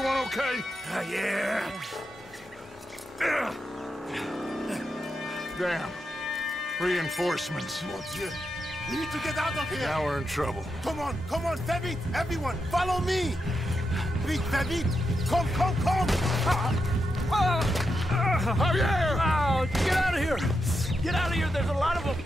Everyone okay? Uh, yeah. Damn. Reinforcements. Mon Dieu. We need to get out of here. Now we're in trouble. Come on, come on, fais everyone, follow me. Vite, fais vite. Come, come, come. Javier! Oh, get out of here! Get out of here, there's a lot of them!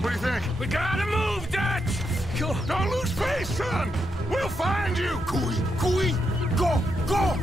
What do you think? We gotta move, Dutch! Go. Don't lose face, son! We'll find you! Cooey, cooey, go, go.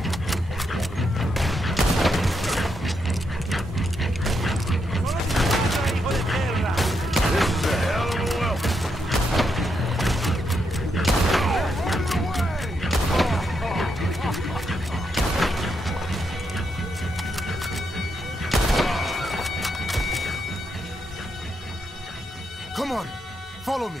Follow me.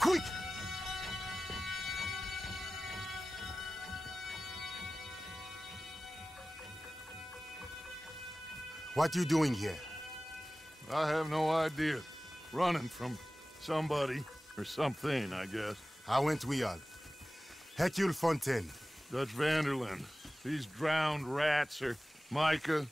Quick! What you doing here? I have no idea. Running from somebody or something, I guess. How went we on? Hercule Fontaine. Dutch van der Linde. These drowned rats are Micah,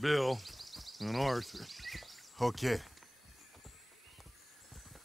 Bill, and Arthur. Okay.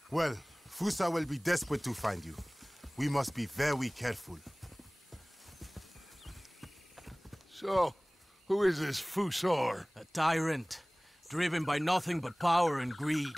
Well, Fussar will be desperate to find you. We must be very careful. So, who is this Fussar? A tyrant, driven by nothing but power and greed.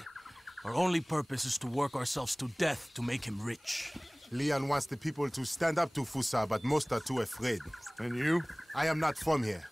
Our only purpose is to work ourselves to death to make him rich. Leon wants the people to stand up to Fussar, but most are too afraid. And you? I am not from here.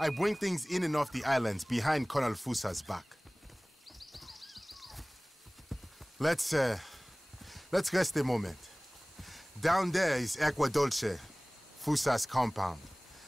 I bring things in and off the islands behind Colonel Fussar's back. Let's, uh, let's rest a moment. Down there is Aqua Dolce, Fussar's compound.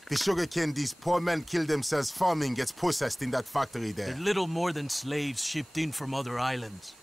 The sugarcane these poor men kill themselves farming gets processed in that factory there. They're little more than slaves shipped in from other islands.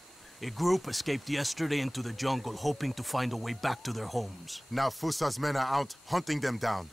A group escaped yesterday into the jungle, hoping to find a way back to their homes. Now Fussar's men are out hunting them down.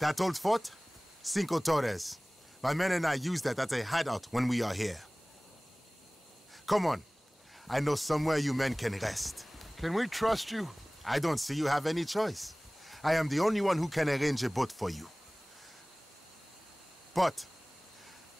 That old fort? Cinco Torres. My men and I use that as a hideout when we are here. Come on. I know somewhere you men can rest. Can we trust you? I don't see you have any choice. I am the only one who can arrange a boat for you. But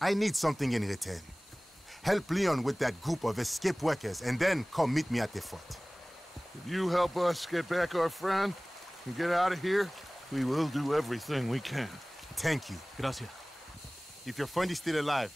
I need something in return. Help Leon with that group of escape workers and then come meet me at the fort. If you help us get back our friend and get out of here, we will do everything we can. Thank you. Gracias. If your friend is still alive,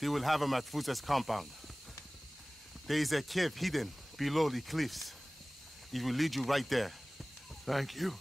they will have him at Fussar's compound. There is a cave hidden below the cliffs. It will lead you right there. Thank you.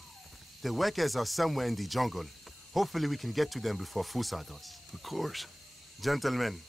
The workers are somewhere in the jungle. Hopefully we can get to them before Fussar does. Of course. Gentlemen,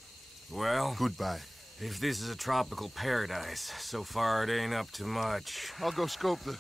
Well, goodbye. if this is a tropical paradise, so far it ain't up to much. I'll go scope the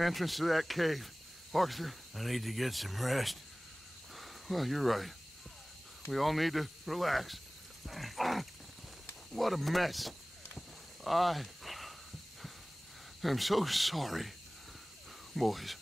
entrance to that cave. Arthur, I need to get some rest. well, you're right. We all need to relax. What a mess. I am so sorry, boys.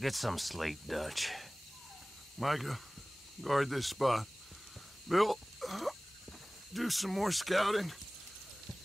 Get some sleep, Dutch. Micah, guard this spot. Bill, do some more scouting.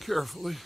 Carefully.